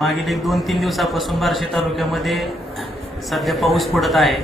मागील एक दोन तीन दिवसापासून बार्शी तालुक्यामध्ये सध्या पाऊस पडत आहे.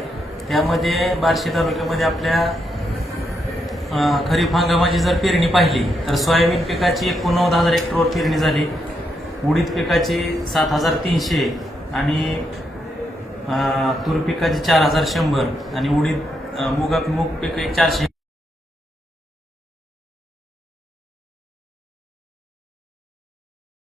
त्यामध्ये बार्शी तालुक्यामध्ये आपल्या खरीप हंगामाची जर पेरणी पाहिली तर सोयाबीन पिकाची एकोणनव्वद हजार हेक्टरवर पेरणी झाली. उडीद पिकाची सात हजार तीनशे आणि तूर पिकाची चार हजार शंभर आणि उडीद मुगा मूग पीक एक चारशे.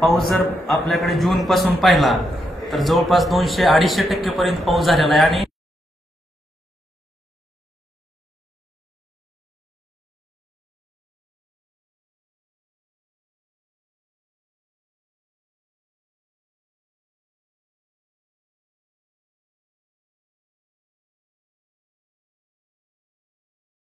पाऊस जर आपल्याकडे जून पासून पाहिला तर जवळपास दोनशे अडीचशे टक्के पर्यंत पाऊस झालेला आहे आणि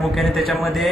मुख्याने त्याच्यामध्ये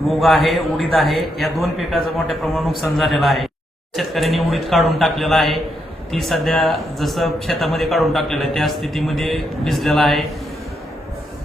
मूग आहे उडीद आहे या दोन पिकाचं मोठ्या प्रमाणात नुकसान झालेलं आहे. शेतकऱ्यांनी उडीद काढून टाकलेला आहे. ती सध्या जसं शेतामध्ये काढून टाकलेलं आहे त्या स्थितीमध्ये भिजलेला आहे.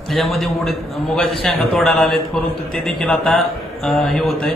त्याच्यामध्ये उडीद मुगाच्या शेंगा तोडायला आलेत परंतु ते देखील आता हे होत आहे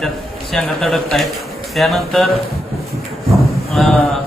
त्यात शेंगा तडकत आहेत त्यानंतर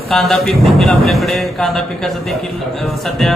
कांदा पीक देखील आपल्याकडे कांदा पिकाचं देखील सध्या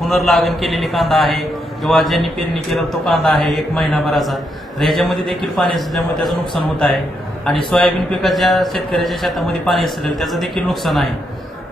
पुनर्लागण केलेली कांदा आहे. किंवा ज्यांनी पेरणी केलं तो कांदा आहे एक महिनाभराचा. तर ह्याच्यामध्ये देखील पाणी असल्यामुळे त्याचं नुकसान होत आहे. आणि सोयाबीन पिकाच्या शेतकऱ्याच्या शेतामध्ये पाणी असेल त्याचं देखील नुकसान आहे.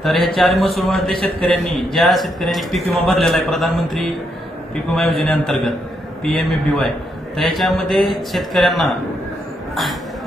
तर ह्या चार महसूलमध्ये शेतकऱ्यांनी ज्या शेतकऱ्यांनी पीक विमा भरलेला आहे प्रधानमंत्री पीक विमा योजनेअंतर्गत पी एम बी वाय तर ह्याच्यामध्ये शेतकऱ्यांना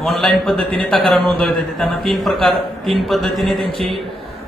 ऑनलाईन पद्धतीने तक्रार नोंदवता येते. त्यांना तीन प्रकार तीन पद्धतीने त्यांची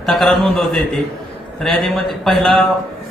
तक्रार नोंदवता येते. तर यादीमध्ये पहिला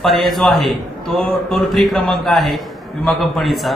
पर्याय जो आहे तो टोल फ्री क्रमांक आहे विमा कंपनीचा.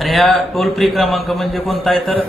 तर ह्या टोल फ्री क्रमांक म्हणजे कोणता आहे? तर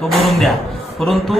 तो भरून द्या. परंतु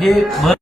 हे भर